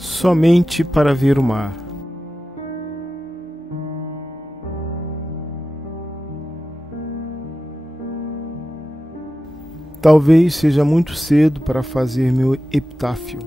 somente para ver o mar. Talvez seja muito cedo para fazer meu epitáfio,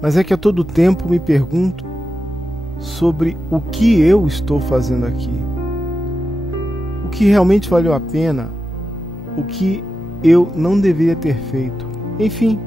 mas é que a todo tempo me pergunto sobre o que eu estou fazendo aqui. O que realmente valeu a pena, o que eu não deveria ter feito. Enfim,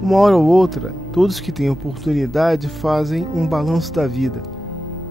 uma hora ou outra, todos que têm oportunidade fazem um balanço da vida,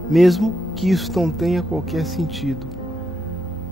mesmo que isso não tenha qualquer sentido,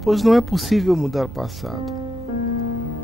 pois não é possível mudar o passado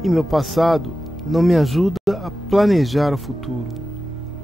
e meu passado não me ajuda a planejar o futuro.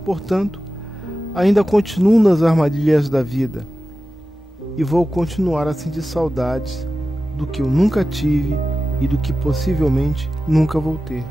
Portanto, ainda continuo nas armadilhas da vida e vou continuar a sentir saudades do que eu nunca tive e do que possivelmente nunca vou ter.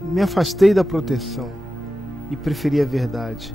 Me afastei da proteção e preferi a verdade.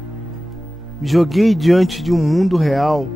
Me joguei diante de um mundo real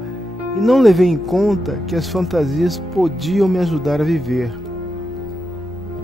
e não levei em conta que as fantasias podiam me ajudar a viver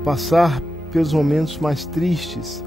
passar pelos momentos mais tristes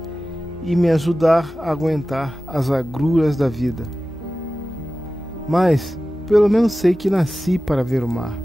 e me ajudar a aguentar as agruras da vida. Mas, pelo menos sei que nasci para ver o mar,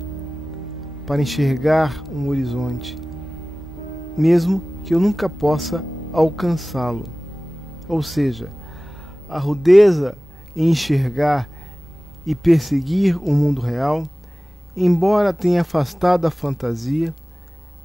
para enxergar um horizonte, mesmo que eu nunca possa alcançá-lo. Ou seja, a rudeza em enxergar e perseguir o mundo real, embora tenha afastado a fantasia,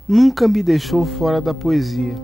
nunca me deixou fora da poesia.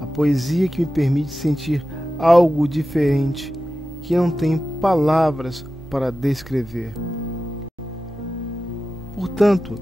A poesia que me permite sentir algo diferente que não tem palavras para descrever. Portanto,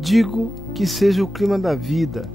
digo que seja o clima da vida,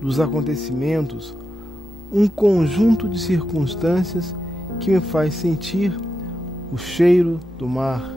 dos acontecimentos, um conjunto de circunstâncias que me faz sentir o cheiro do mar,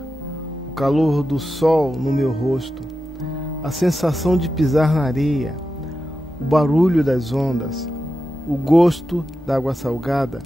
o calor do sol no meu rosto, a sensação de pisar na areia, o barulho das ondas, o gosto da água salgada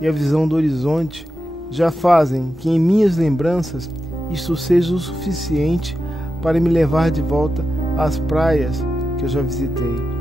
e a visão do horizonte já fazem que em minhas lembranças isto seja o suficiente para me levar de volta às praias que eu já visitei.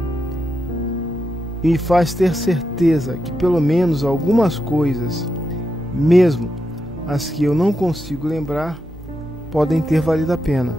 E faz ter certeza que pelo menos algumas coisas, mesmo as que eu não consigo lembrar, podem ter valido a pena.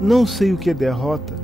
Não sei o que é derrota,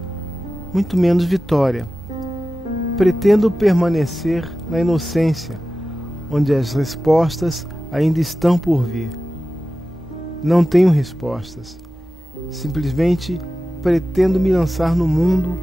muito menos vitória. Pretendo permanecer na inocência, onde as respostas ainda estão por vir. Não tenho respostas. Simplesmente pretendo me lançar no mundo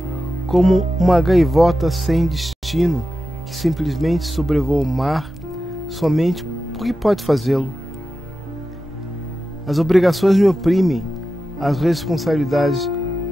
como uma gaivota sem destino que simplesmente sobrevoa o mar somente porque pode fazê-lo. As obrigações me oprimem as responsabilidades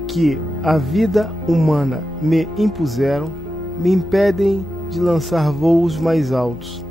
que a vida humana me impuseram me impedem de lançar voos mais altos.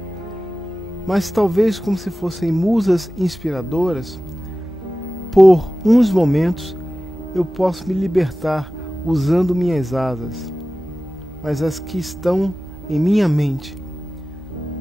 Mas talvez como se fossem musas inspiradoras, por uns momentos eu posso me libertar usando minhas asas, mas as que estão em minha mente,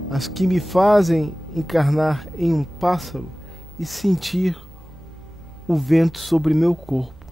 as que me fazem encarnar em um pássaro e sentir o vento sobre meu corpo.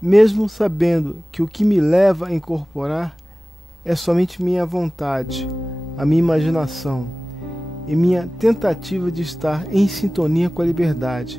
Mesmo sabendo que o que me leva a incorporar é somente minha vontade, a minha imaginação e minha tentativa de estar em sintonia com a liberdade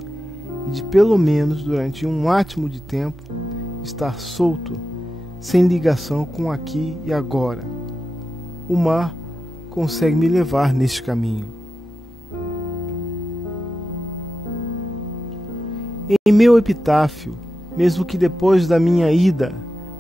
e de pelo menos durante um átimo de tempo estar solto, sem ligação com aqui e agora. O mar consegue me levar neste caminho. Em meu epitáfio, mesmo que depois da minha ida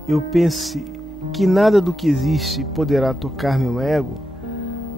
eu pense que nada do que existe poderá tocar meu ego,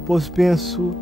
pois penso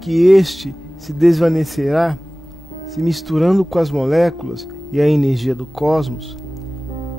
que este se desvanecerá se misturando com as moléculas e a energia do cosmos,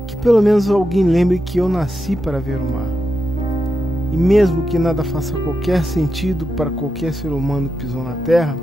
que pelo menos alguém lembre que eu nasci para ver o mar. E mesmo que nada faça qualquer sentido para qualquer ser humano que pisou na Terra,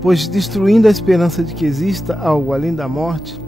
pois destruindo a esperança de que exista algo além da morte,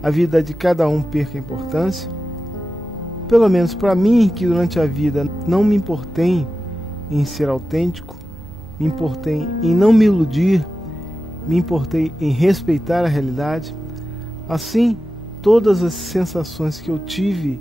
a vida de cada um perca importância? Pelo menos para mim, que durante a vida não me importei em ser autêntico, me importei em não me iludir, me importei em respeitar a realidade, assim todas as sensações que eu tive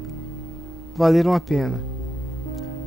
valeram a pena.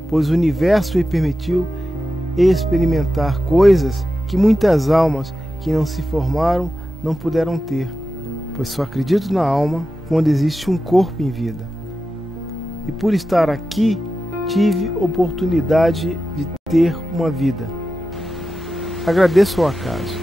pois o universo me permitiu experimentar coisas que muitas almas que não se formaram não puderam ter, pois só acredito na alma quando existe um corpo em vida. E por estar aqui, tive oportunidade de ter uma vida. Agradeço ao acaso.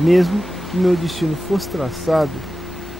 Mesmo que meu destino fosse traçado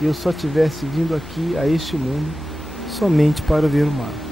e eu só tivesse vindo aqui a este mundo somente para ver o mar.